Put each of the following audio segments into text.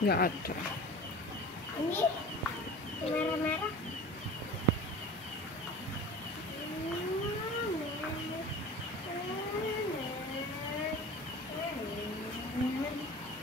nggak ada Ini merah-merah.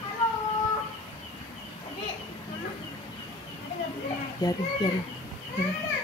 Halo. Adik, Mama. Adik nggak bisa naik. biarin biarin biarin.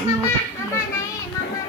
Mama, naik, mama.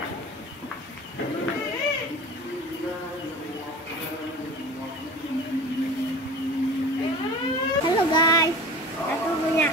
Halo guys, aku punya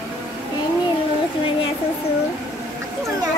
ini lulus banyak susu. Aku punya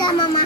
udah mama.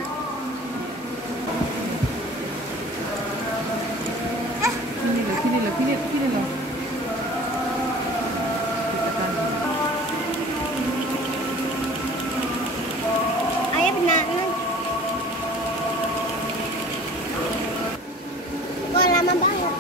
banget?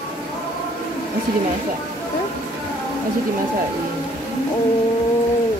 masih dimasak masih dimasakin Oh.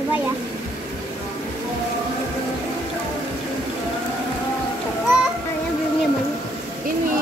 Coba ya. Ini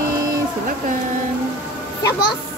silakan Ya bos.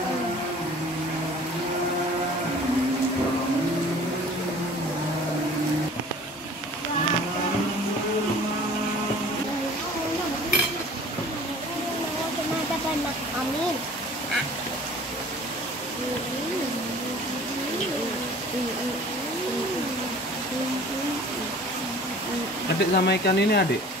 Adik sama ikan ini adik